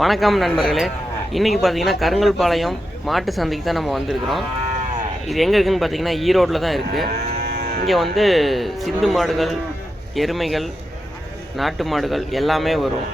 வணக்கம் நண்பர்களே. இன்றைக்கி பார்த்தீங்கன்னா கருங்கல்பாளையம் மாட்டு சந்தைக்கு தான் நம்ம வந்திருக்கிறோம். இது எங்கே இருக்குதுன்னு பார்த்தீங்கன்னா ஈரோட்டில் தான் இருக்குது இங்கே வந்து சிந்து மாடுகள் எருமைகள் நாட்டு மாடுகள் எல்லாமே வரும்.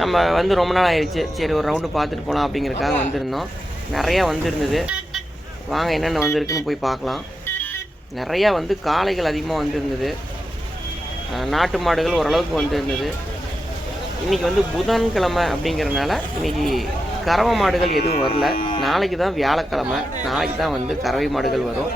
நம்ம வந்து ரொம்ப நாள் ஆயிடுச்சு. சரி ஒரு ரவுண்டு பார்த்துட்டு போகலாம் அப்படிங்கிறதுக்காக வந்திருந்தோம். நிறையா வந்திருந்தது. வாங்க என்னென்ன வந்திருக்குன்னு போய் பார்க்கலாம். நிறையா வந்து காளைகள் அதிகமாக வந்திருந்தது. நாட்டு மாடுகள் ஓரளவுக்கு வந்திருந்தது. இன்றைக்கி வந்து புதன்கிழமை அப்படிங்கிறனால இன்றைக்கி கறவை மாடுகள் எதுவும் வரல. நாளைக்கு தான் வியாழக்கிழமை. நாளைக்கு தான் வந்து கறவை மாடுகள் வரும்.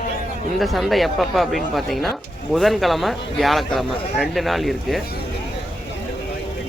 இந்த சந்தை எப்பப்போ அப்படின்னு பார்த்தீங்கன்னா புதன்கிழமை வியாழக்கிழமை. ரெண்டு நாள் இருக்குது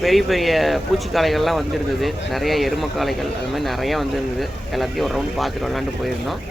பெரிய பெரிய பூச்சிக்காளைகள்லாம் வந்துருந்தது. நிறைய எருமக்காளைகள் அது மாதிரி நிறையா வந்துருந்தது. எல்லாத்தையும் ஒரு ரவுண்ட் பார்த்துட்டு விளாண்டு போயிருந்தோம்.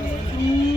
Thank you.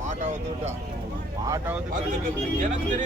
மாட்டை வந்து விட்டா மாட்டை வந்து எனக்கு தெரியும்.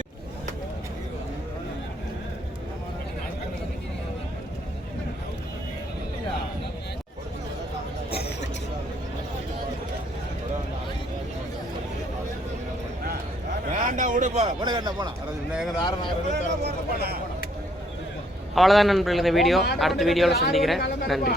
அவ்வளோதான் நண்பர்கள். இந்த வீடியோ அடுத்த வீடியோவில் சந்திக்கிறேன். நன்றி.